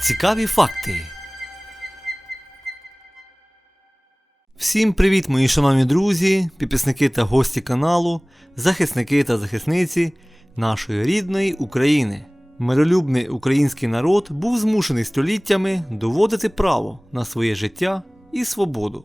Цікаві факти. Всім привіт, мої шановні друзі, підписники та гості каналу, захисники та захисниці нашої рідної України. Миролюбний український народ був змушений століттями доводити право на своє життя і свободу.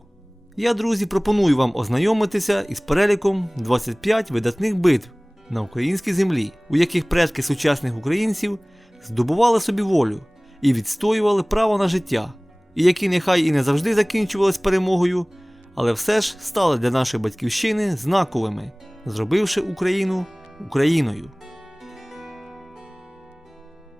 Я, друзі, пропоную вам ознайомитися із переліком 25 видатних битв на українській землі, у яких предки сучасних українців здобували собі волю і відстоювали право на життя, і які нехай і не завжди закінчувались перемогою, але все ж стали для нашої батьківщини знаковими, зробивши Україну Україною.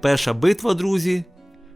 Перша битва, друзі,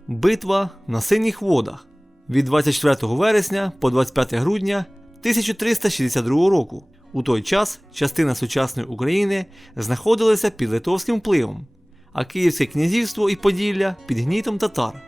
битва на синіх водах від 24 вересня по 25 грудня 1362 року. У той час частина сучасної України знаходилася під литовським впливом, а Київське князівство і Поділля під гнітом татар,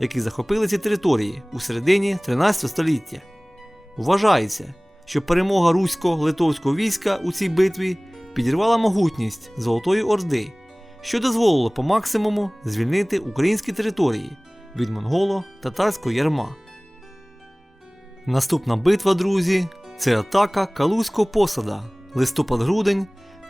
які захопили ці території у середині 13 століття. Вважається, що перемога русько-литовського війська у цій битві підірвала могутність Золотої Орди, що дозволило по максимуму звільнити українські території від монголо-татарського ярма. Наступна битва, друзі, це атака Калузького посада, листопад-грудень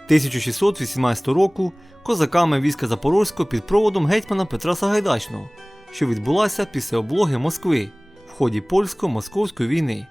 1618 року козаками війська Запорозького під проводом гетьмана Петра Сагайдачного, що відбулася після облоги Москви в ході польсько-московської війни,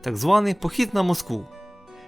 так званий похід на Москву.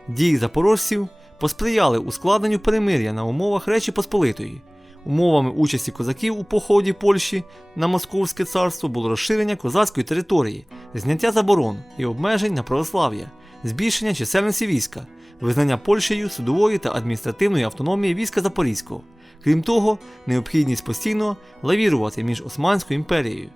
Дії запорожців посприяли ускладненню перемир'я на умовах Речі Посполитої. Умовами участі козаків у поході Польщі на Московське царство було розширення козацької території, зняття заборон і обмежень на православ'я, збільшення чисельності війська, визнання Польщею судової та адміністративної автономії війська Запорізького. Крім того, необхідність постійно лавірувати між Османською імперією,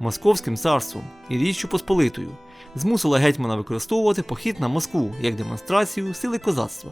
Московським царством і Річчю Посполитою змусила гетьмана використовувати похід на Москву як демонстрацію сили козацтва.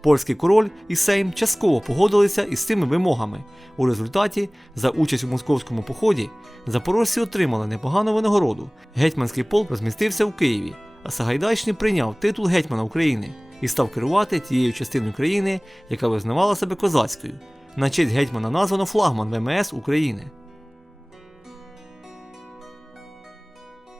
Польський король і Сейм частково погодилися із цими вимогами. У результаті, за участь у московському поході, запорожці отримали непогану винагороду. Гетьманський полк розмістився в Києві, а Сагайдачний прийняв титул гетьмана України і став керувати тією частиною країни, яка визнавала себе козацькою. На честь гетьмана названо флагман ВМС України.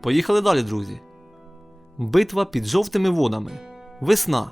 Поїхали далі, друзі. Битва під жовтими водами. Весна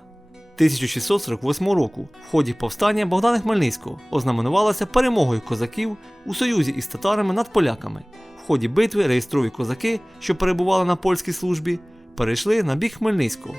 1648 року в ході повстання Богдана Хмельницького ознаменувалася перемогою козаків у союзі із татарами над поляками. В ході битви реєстрові козаки, що перебували на польській службі, перейшли на бік Хмельницького.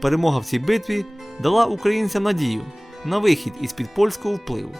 Перемога в цій битві дала українцям надію на вихід із під польського впливу.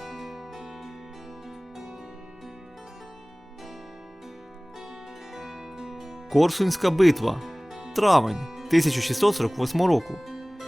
Корсунська битва. Травень 1648 року.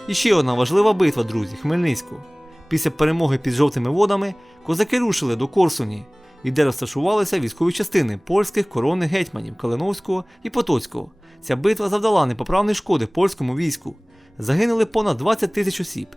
І ще одна важлива битва, друзі, Хмельницького. Після перемоги під жовтими водами козаки рушили до Корсуні, і де розташувалися військові частини польських коронних гетьманів Калиновського і Потоцького. Ця битва завдала непоправної шкоди польському війську. Загинули понад 20 тисяч осіб.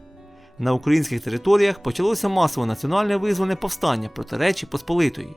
На українських територіях почалося масове національне визвольне повстання проти Речі Посполитої.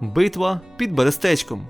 Битва під Берестечком.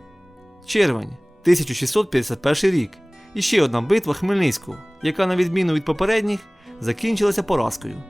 Червень 1651 рік. І ще одна битва Хмельницького, яка, на відміну від попередніх, закінчилася поразкою.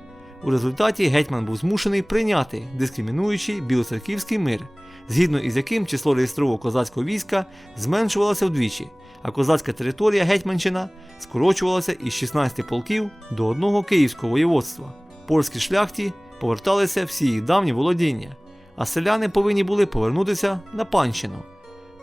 У результаті гетьман був змушений прийняти дискримінуючий білоцерківський мир, згідно із яким число реєстрового козацького війська зменшувалося вдвічі, а козацька територія Гетьманщина скорочувалася із 16 полків до одного київського воєводства. Польські шляхті поверталися всі їх давні володіння, а селяни повинні були повернутися на панщину.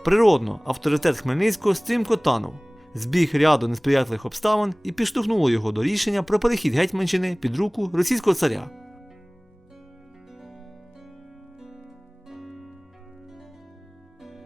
Природно, авторитет Хмельницького стрімко танув, збіг ряду несприятливих обставин і підштовхнуло його до рішення про перехід Гетьманщини під руку російського царя.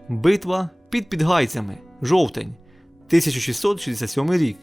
Битва під Підгайцями. Жовтень 1667 рік.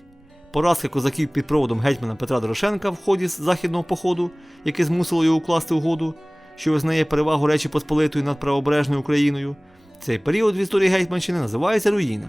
Поразка козаків під проводом гетьмана Петра Дорошенка в ході західного походу, яке змусило його укласти угоду, що визнає перевагу Речі Посполитої над правобережною Україною. Цей період в історії Гетьманщини називається руїна.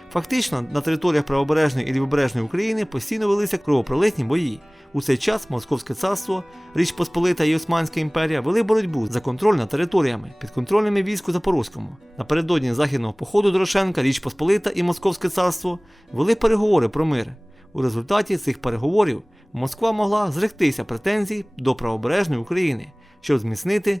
Фактично, на територіях правобережної і лівобережної України постійно велися кровопролитні бої. У цей час Московське царство, Річ Посполита і Османська імперія вели боротьбу за контроль над територіями, підконтрольними війську Запорозькому. Напередодні західного походу Дорошенка, Річ Посполита і Московське царство вели переговори про мир. У результаті цих переговорів Москва могла зректися претензій до правобережної України, щоб зміцнити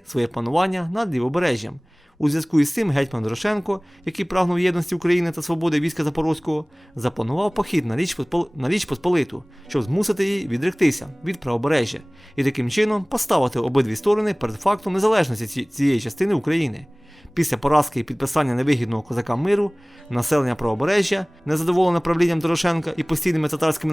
своє панування над лівобережжям. У зв'язку із цим гетьман Дорошенко, який прагнув єдності України та свободи війська Запорозького, запланував похід на Річ, на Річ Посполиту, щоб змусити її відректися від правобережжя і таким чином поставити обидві сторони перед фактом незалежності цієї частини України. Після поразки і підписання невигідного козакам миру, населення правобережжя, незадоволене правлінням Дорошенка і постійними татарськими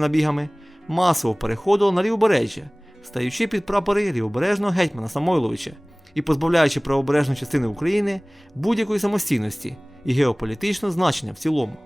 набігами, масово переходило на лівобережжя, стаючи під прапори лівобережного гетьмана Самойловича і позбавляючи правобережну частину України будь-якої самостійності і геополітичного значення в цілому.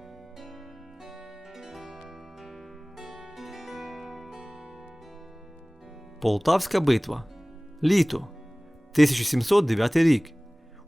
Полтавська битва. Літо. 1709 рік.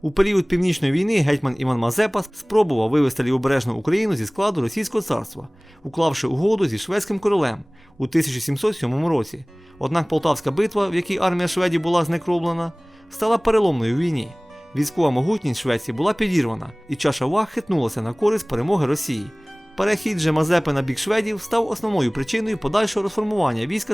У період Північної війни гетьман Іван Мазепа спробував вивести лівобережну Україну зі складу Російського царства, уклавши угоду зі шведським королем у 1707 році. Однак Полтавська битва, в якій армія Шведів була знекровлена, стала переломною в війні. Військова могутність Швеції була підірвана, і чаша ваг хитнулася на користь перемоги Росії. Перехід же Мазепи на бік шведів став основною причиною подальшого розформування війська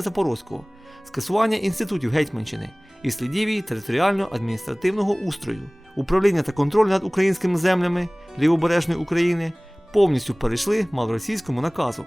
Запорозького, скасування інститутів Гетьманщини і слідів її територіально-адміністративного устрою. Управління та контроль над українськими землями лівобережної України повністю перейшли малоросійському наказу,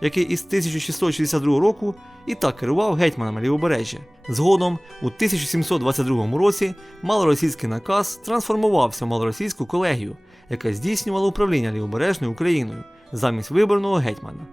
який із 1662 року і так керував гетьманами лівобережжя. Згодом, у 1722 році малоросійський наказ трансформувався в малоросійську колегію, яка здійснювала управління лівобережною Україною замість виборного гетьмана.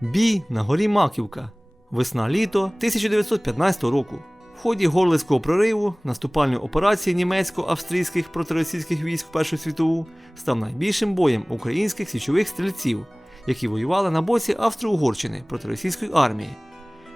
Бій на горі Маківка. Весна-літо 1915 року. В ході Горлицького прориву наступальної операції німецько-австрійських протиросійських військ в Першу світову став найбільшим боєм українських січових стрільців, які воювали на боці Австро-Угорщини проти російської армії.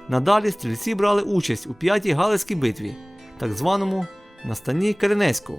Надалі стрільці брали участь у п'ятій Галицькій битві, так званому настанні Керенецького,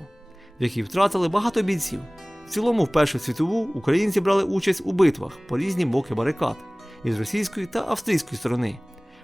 в якій втратили багато бійців. В цілому, в Першу світову українці брали участь у битвах по різні боки барикад із російської та австрійської сторони.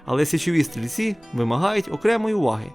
Але січові стрільці вимагають окремої уваги,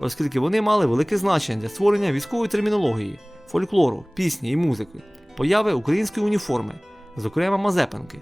оскільки вони мали велике значення для створення військової термінології, фольклору, пісні і музики, появи української уніформи, зокрема Мазепинки.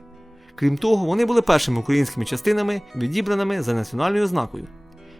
Крім того, вони були першими українськими частинами, відібраними за національною ознакою.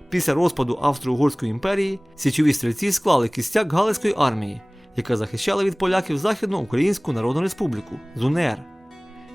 Після розпаду Австро-Угорської імперії січові стрільці склали кістяк Галицької армії, яка захищала від поляків Західну Українську Народну Республіку ЗУНР.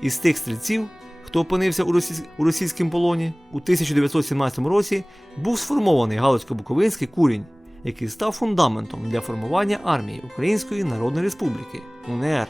Із тих стрільців, хто опинився у, російсь... у російському полоні, у 1917 році був сформований Галицько-Буковинський курінь, який став фундаментом для формування армії Української Народної Республіки УНР.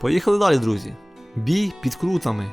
Поїхали далі, друзі. Бій під крутами.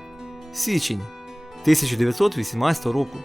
Січень 1918 року.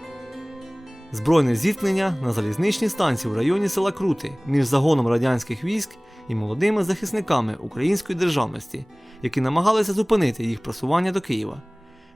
Збройне зіткнення на залізничній станції в районі села Крути між загоном радянських військ і молодими захисниками української державності, які намагалися зупинити їх просування до Києва.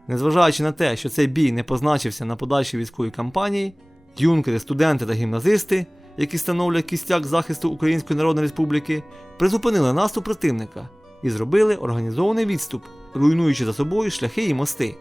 Незважаючи на те, що цей бій не позначився на подальшій військовій кампанії, юнкери, студенти та гімназисти, які становлять кістяк захисту Української Народної Республіки, призупинили наступ противника і зробили організований відступ, руйнуючи за собою шляхи і мости.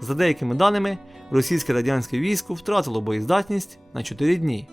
За деякими даними, російське радянське військо втратило боєздатність на 4 дні.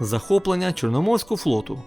Захоплення Чорноморського флоту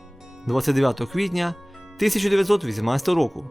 29 квітня 1918 року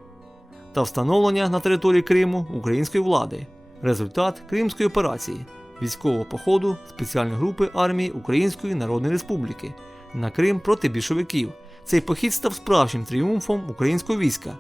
та встановлення на території Криму української влади. Результат Кримської операції військового походу спеціальної групи армії Української Народної Республіки на Крим проти більшовиків. Цей похід став справжнім тріумфом українського війська.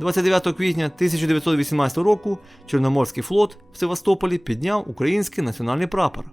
29 квітня 1918 року Чорноморський флот в Севастополі підняв український національний прапор.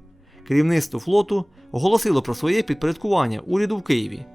Керівництво флоту оголосило про своє підпорядкування уряду в Києві.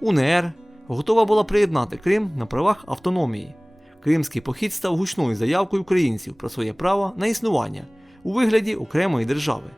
УНР готова була приєднати Крим на правах автономії. Кримський похід став гучною заявкою українців про своє право на існування у вигляді окремої держави.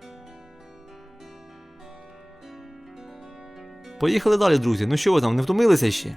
Поїхали далі, друзі. Ну що ви там не втомилися ще?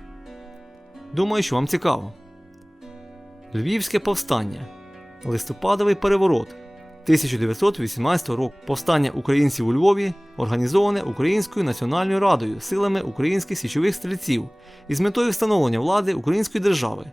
Думаю, що вам цікаво. Львівське повстання. Листопадовий переворот 1918 року. Повстання українців у Львові організоване Українською національною радою силами українських січових стрільців із метою встановлення влади української держави.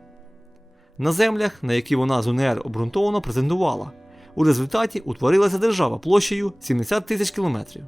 На землях, на які вона з УНР обґрунтовано претендувала, У результаті утворилася держава площею 70 тисяч кілометрів.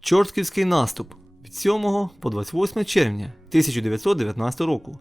Чортківський наступ від 7 по 28 червня 1919 року.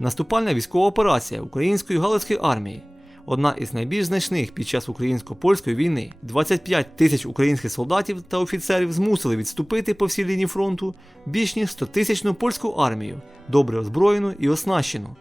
Наступальна військова операція Української Галицької армії, одна із найбільш значних під час українсько-польської війни. 25 тисяч українських солдатів та офіцерів змусили відступити по всій лінії фронту більш ніж 100 тисячну польську армію, добре озброєну і оснащену.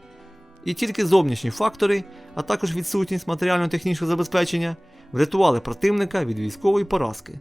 І тільки зовнішні фактори, а також відсутність матеріально-технічного забезпечення, врятували противника від військової поразки.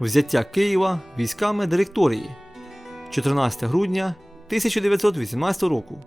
Взяття Києва військами директорії 14 грудня 1918 року.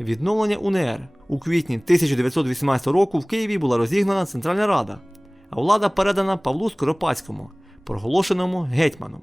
Відновлення УНР у квітні 1918 року в Києві була розігнана Центральна Рада, а влада передана Павлу Скоропадському, проголошеному гетьманом.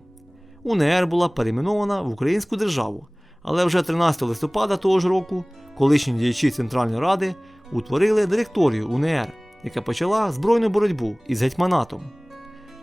УНР була перейменована в Українську державу, але вже 13 листопада того ж року колишні діячі Центральної Ради утворили директорію УНР, яка почала збройну боротьбу із гетьманатом.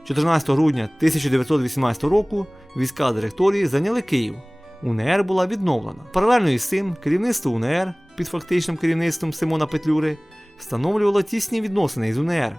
14 грудня 1918 року війська директорії зайняли Київ. УНР була відновлена. Паралельно із цим керівництво УНР під фактичним керівництвом Симона Петлюри встановлювало тісні відносини із УНР.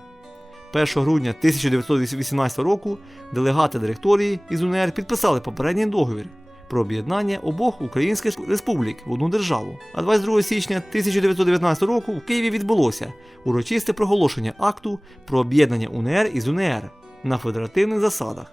1 грудня 1918 року делегати директорії із УНР підписали попередній договір про об'єднання обох українських республік в одну державу. А 22 січня 1919 року в Києві відбулося урочисте проголошення акту про об'єднання УНР із УНР на федеративних засадах.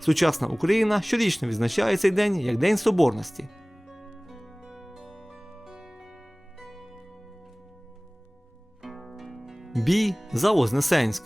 Сучасна Україна щорічно відзначає цей день як День Соборності. Бій за Вознесенськ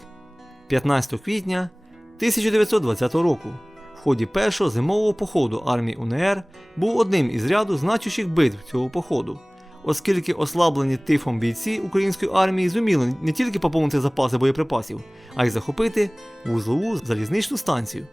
15 квітня 1920 року. В ході першого зимового походу армії УНР був одним із ряду значущих битв цього походу, оскільки ослаблені тифом бійці української армії зуміли не тільки поповнити запаси боєприпасів, а й захопити вузлову залізничну станцію.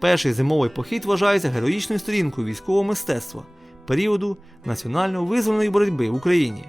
Перший зимовий похід вважається героїчною сторінкою військового мистецтва періоду національно-визвольної боротьби в Україні,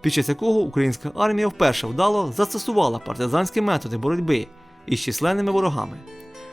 під час якого українська армія вперше вдало застосувала партизанські методи боротьби із численними ворогами.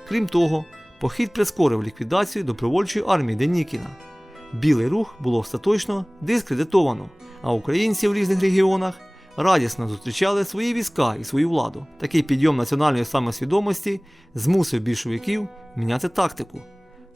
Крім того, похід прискорив ліквідацію добровольчої армії Денікіна. Білий рух було остаточно дискредитовано, а українці в різних регіонах радісно зустрічали свої війська і свою владу. Такий підйом національної самосвідомості змусив більшовиків міняти тактику.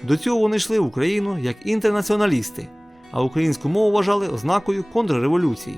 До цього вони йшли в Україну як інтернаціоналісти, а українську мову вважали ознакою контрреволюції.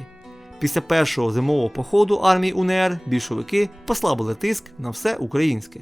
Після першого зимового походу армії УНР більшовики послабили тиск на все українське.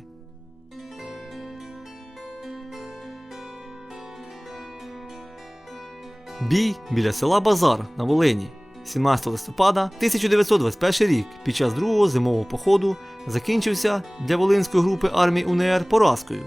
Бій біля села Базар на Волині 17 листопада 1921 рік під час другого зимового походу закінчився для волинської групи армії УНР поразкою.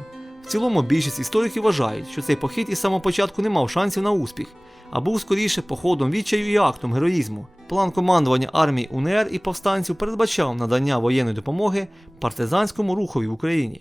В цілому більшість істориків вважають, що цей похід із самого початку не мав шансів на успіх, а був скоріше походом відчаю і актом героїзму. План командування армії УНР і повстанців передбачав надання воєнної допомоги партизанському рухові в Україні.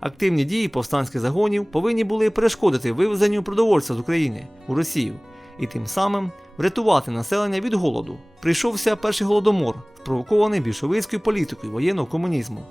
Активні дії повстанських загонів повинні були перешкодити вивезенню продовольства з України у Росію і тим самим врятувати населення від голоду. Прийшовся перший голодомор, спровокований більшовицькою політикою воєнного комунізму,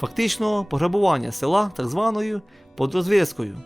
фактично пограбування села так званою подрозв'язкою.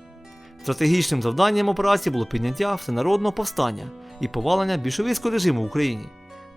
Стратегічним завданням операції було підняття всенародного повстання і повалення більшовицького режиму в Україні.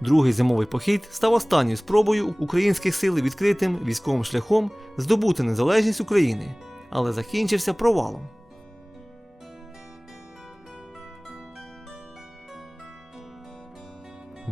Другий зимовий похід став останньою спробою українських сил відкритим військовим шляхом здобути незалежність України, але закінчився провалом.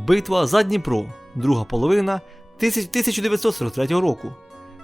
Битва за Дніпро, друга половина 1943 року.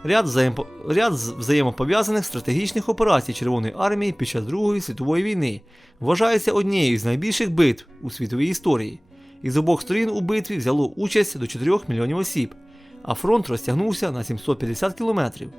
Ряд, взаєм... Ряд взаємопов'язаних стратегічних операцій Червоної армії під час Другої світової війни вважається однією з найбільших битв у світовій історії. Із обох сторін у битві взяло участь до 4 мільйонів осіб, а фронт розтягнувся на 750 кілометрів.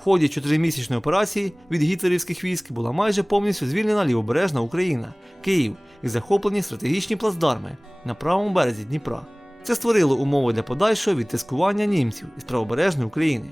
В ході чотиримісячної операції від гітлерівських військ була майже повністю звільнена лівобережна Україна, Київ і захоплені стратегічні плацдарми на правому березі Дніпра. Це створило умови для подальшого відтискування німців із правобережної України.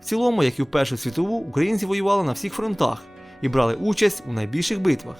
В цілому, як і в Першу світову, українці воювали на всіх фронтах і брали участь у найбільших битвах.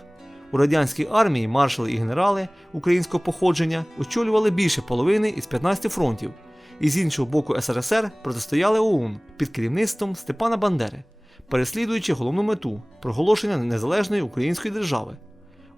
У радянській армії маршали і генерали українського походження очолювали більше половини із 15 фронтів, і з іншого боку СРСР протистояли ОУН під керівництвом Степана Бандери. переслідуючи головну мету проголошення незалежної української держави.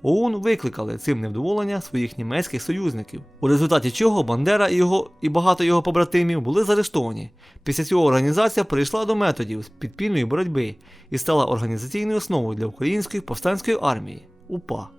ОУН викликали цим невдоволення своїх німецьких союзників, у результаті чого Бандера і його і багато його побратимів були заарештовані. Після цього організація перейшла до методів підпільної боротьби і стала організаційною основою для української повстанської армії УПА.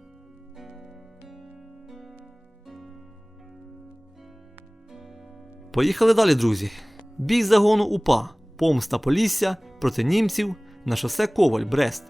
Поїхали далі, друзі. Бій загону УПА, помста Полісся проти німців на шосе Коваль Брест.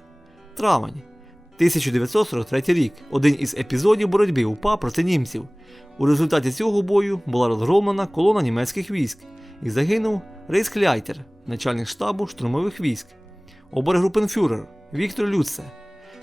Травень 1943 рік. Один із епізодів боротьби УПА проти німців. У результаті цього бою була розгромлена колона німецьких військ і загинув Рейскляйтер, начальник штабу штурмових військ, обергрупенфюрер Віктор Люце.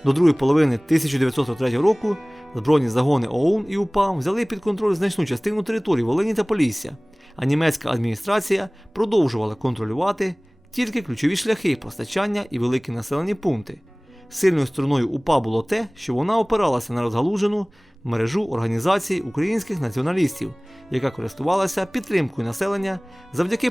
До другої половини 1943 року збройні загони ОУН і УПА взяли під контроль значну частину території Волині та Полісся, а німецька адміністрація продовжувала контролювати тільки ключові шляхи постачання і великі населені пункти. Сильною стороною УПА було те, що вона опиралася на розгалужену мережу організацій українських націоналістів, яка користувалася підтримкою населення завдяки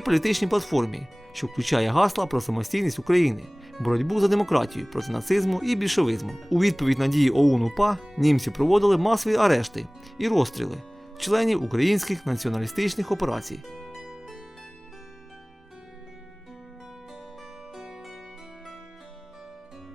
політичній платформі, що включає гасла про самостійність України, боротьбу за демократію проти нацизму і більшовизму. У відповідь на дії ОУН УПА німці проводили масові арешти і розстріли членів українських націоналістичних операцій.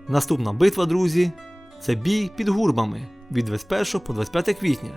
Наступна битва, друзі, це бій під гурбами від 21 по 25 квітня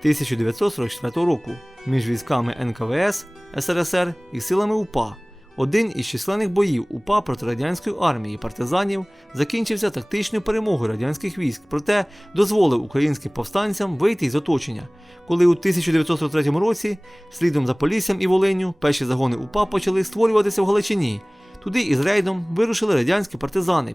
1944 року між військами НКВС СРСР і силами УПА. Один із численних боїв УПА проти радянської армії партизанів закінчився тактичною перемогою радянських військ, проте дозволив українським повстанцям вийти із оточення, коли у 1943 році, слідом за Поліссям і Волинню, перші загони УПА почали створюватися в Галичині. Туди із рейдом вирушили радянські партизани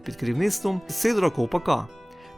під керівництвом Сидора Ковпака.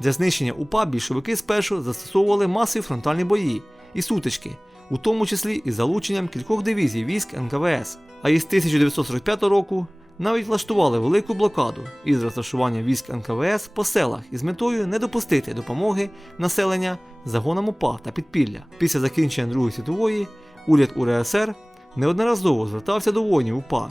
Для знищення УПА більшовики спершу застосовували масові фронтальні бої і сутички, у тому числі із залученням кількох дивізій військ НКВС. А із 1945 року навіть влаштували велику блокаду із розташуванням військ НКВС по селах із метою не допустити допомоги населення загонам УПА та підпілля. Після закінчення Другої світової уряд УРСР неодноразово звертався до воїнів УПА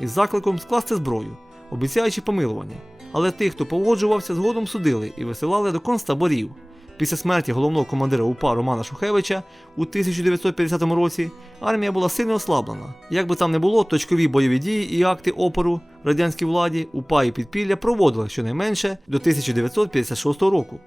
із закликом скласти зброю, обіцяючи помилування. Але тих, хто погоджувався, згодом судили і висилали до концтаборів. Після смерті головного командира УПА Романа Шухевича у 1950 році армія була сильно ослаблена. Як би там не було, точкові бойові дії і акти опору радянській владі УПА і підпілля проводили щонайменше до 1956 року.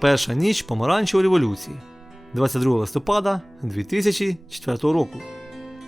Перша ніч помаранчевої революції 22 листопада 2004 року.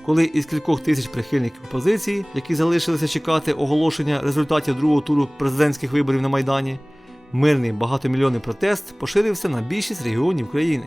Коли із кількох тисяч прихильників опозиції, які залишилися чекати оголошення результатів другого туру президентських виборів на Майдані, мирний багатомільйонний протест поширився на більшість регіонів країни.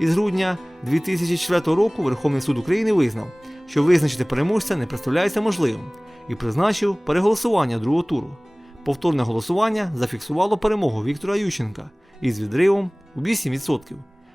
Із грудня 2004 року Верховний суд України визнав, що визначити переможця не представляється можливим, і призначив переголосування другого туру. Повторне голосування зафіксувало перемогу Віктора Ющенка із відривом у 8%.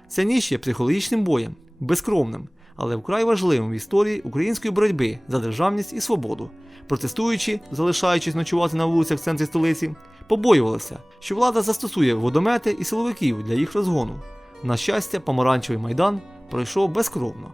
Ця ніч є психологічним боєм, безкровним, але вкрай важливим в історії української боротьби за державність і свободу. Протестуючи, залишаючись ночувати на вулицях в центрі столиці, побоювалися, що влада застосує водомети і силовиків для їх розгону. На щастя, помаранчевий майдан пройшов безкровно.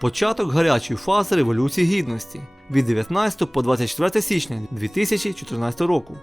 Початок гарячої фази Революції Гідності від 19 по 24 січня 2014 року.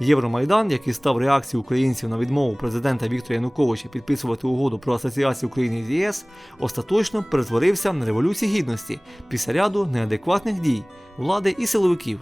Євромайдан, який став реакцією українців на відмову президента Віктора Януковича підписувати угоду про асоціацію України з ЄС, остаточно перетворився на революцію гідності після ряду неадекватних дій влади і силовиків,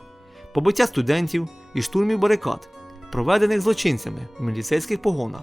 побиття студентів і штурмів барикад, проведених злочинцями в міліцейських погонах.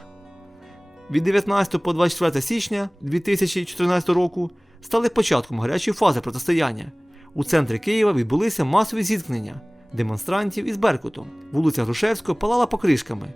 Від 19 по 24 січня 2014 року стали початком гарячої фази протистояння. У центрі Києва відбулися масові зіткнення демонстрантів із Беркутом. Вулиця Грушевського палала покришками.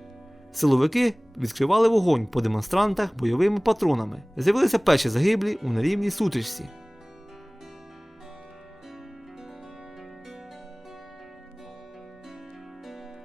Силовики відкривали вогонь по демонстрантах бойовими патронами. З'явилися перші загиблі у нерівній сутичці.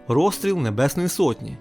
Розстріл Небесної Сотні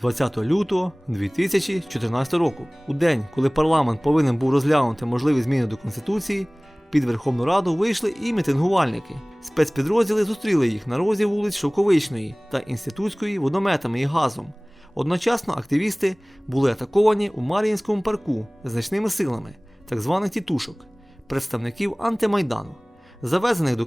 20 лютого 2014 року. У день, коли парламент повинен був розглянути можливі зміни до Конституції, під Верховну Раду вийшли і мітингувальники. Спецпідрозділи зустріли їх на розі вулиць Шовковичної та Інститутської водометами і газом. Одночасно активісти були атаковані у Мар'їнському парку значними силами так званих тітушок, представників антимайдану, завезених до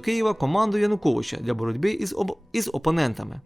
Києва командою Януковича для боротьби із, об... із опонентами.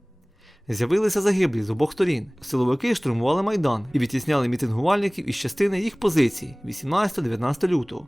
З'явилися загиблі з обох сторін. Силовики штурмували майдан і відтісняли мітингувальників із частини їх позицій 18-19 лютого.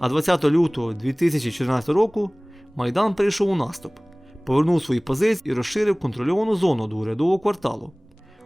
А 20 лютого 2014 року Майдан перейшов у наступ, повернув свої позиції і розширив контрольовану зону до урядового кварталу.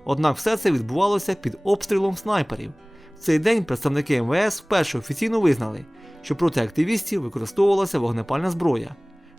Однак все це відбувалося під обстрілом снайперів. В цей день представники МВС вперше офіційно визнали, що проти активістів використовувалася вогнепальна зброя.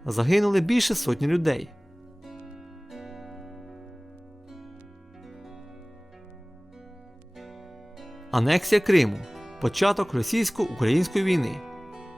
Загинули більше сотні людей. Анексія Криму. Початок російсько-української війни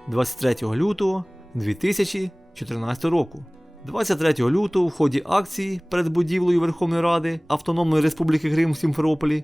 23 лютого 2014 року. 23 лютого в ході акції перед будівлею Верховної Ради Автономної Республіки Крим в Сімферополі,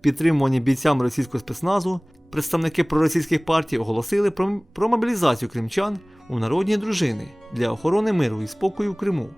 підтримувані бійцями російського спецназу, представники проросійських партій оголосили про, про мобілізацію кримчан у народні дружини для охорони миру і спокою в Криму.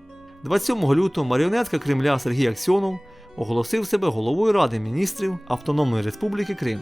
27 лютого маріонетка Кремля Сергій Аксьонов оголосив себе головою Ради міністрів Автономної Республіки Крим.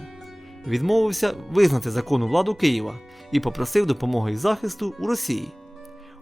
Відмовився визнати законну владу Києва і попросив допомоги і захисту у Росії.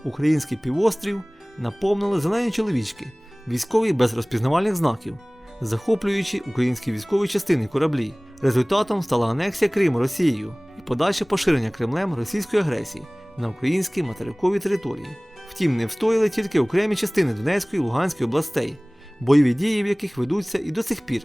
Український півострів наповнили зелені чоловічки, військові без розпізнавальних знаків, захоплюючи українські військові частини кораблі. Результатом стала анексія Криму Росією і подальше поширення Кремлем російської агресії на українські материкові території. Втім, не встояли тільки окремі частини Донецької і Луганської областей, бойові дії в яких ведуться і до сих пір.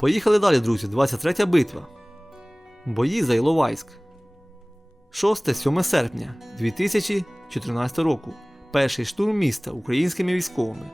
Поїхали далі, друзі. 23 битва. Бої за Іловайськ. 6-7 серпня 2014 року. Перший штурм міста українськими військовими.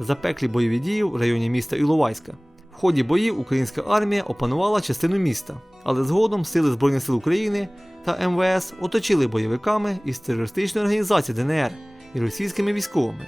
Запеклі бойові дії в районі міста Іловайська. В ході боїв українська армія опанувала частину міста, але згодом Сили Збройних сил України та МВС оточили бойовиками із терористичної організації ДНР і російськими військовими.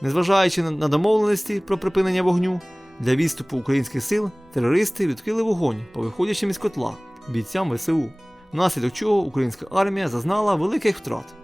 Незважаючи на домовленості про припинення вогню, для відступу українських сил терористи відкрили вогонь по виходячим із котла бійцям ВСУ, внаслідок чого українська армія зазнала великих втрат.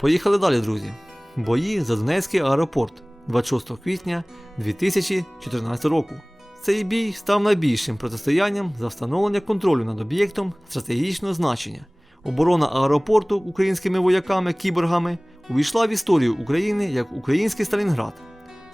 Поїхали далі, друзі. Бої за Донецький аеропорт 26 квітня 2014 року. Цей бій став найбільшим протистоянням за встановлення контролю над об'єктом стратегічного значення. Оборона аеропорту українськими вояками кіборгами увійшла в історію України як Український Сталінград.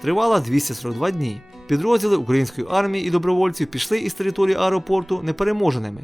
Тривала 242 дні. Підрозділи української армії і добровольців пішли із території аеропорту непереможеними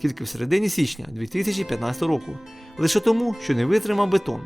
тільки в середині січня 2015 року, лише тому, що не витримав бетон.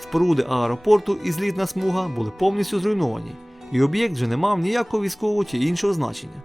Споруди аеропорту і злітна смуга були повністю зруйновані, і об'єкт вже не мав ніякого військового чи іншого значення.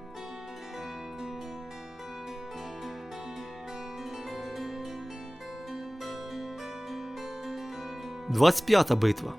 Двадцять п'ята битва.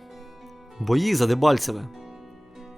Бої за Дебальцеве.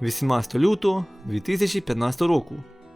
18 лютого 2015 року.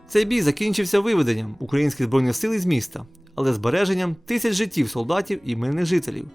Цей бій закінчився виведенням українських збройних сил із міста, але збереженням тисяч життів солдатів і мирних жителів.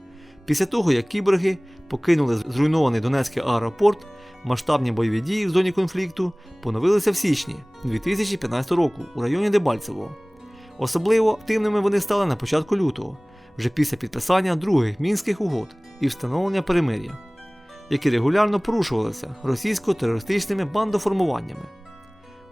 Після того, як кіборги покинули зруйнований Донецький аеропорт, масштабні бойові дії в зоні конфлікту поновилися в січні 2015 року у районі Дебальцевого. Особливо активними вони стали на початку лютого, вже після підписання других мінських угод і встановлення перемир'я, які регулярно порушувалися російсько-терористичними бандоформуваннями.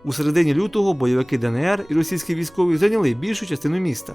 У середині лютого бойовики ДНР і російські військові зайняли більшу частину міста.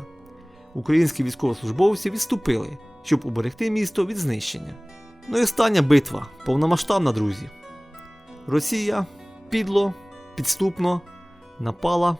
Українські військовослужбовці відступили, щоб уберегти місто від знищення. Ну і остання битва повномасштабна, друзі. Росія підло, підступно напала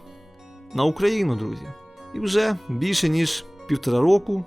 на Україну, друзі. І вже більше ніж півтора року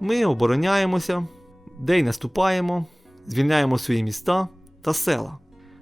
ми обороняємося, день наступаємо, звільняємо свої міста та села.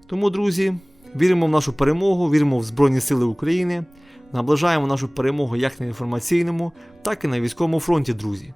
Тому, друзі, віримо в нашу перемогу, віримо в Збройні Сили України, наближаємо нашу перемогу як на інформаційному, так і на військовому фронті, друзі.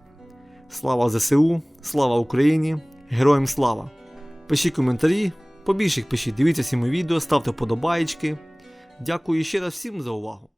Слава ЗСУ, слава Україні, героям слава! Пишіть коментарі, побільше їх пишіть, дивіться всі мої відео, ставте вподобаєчки. Дякую ще раз всім за увагу.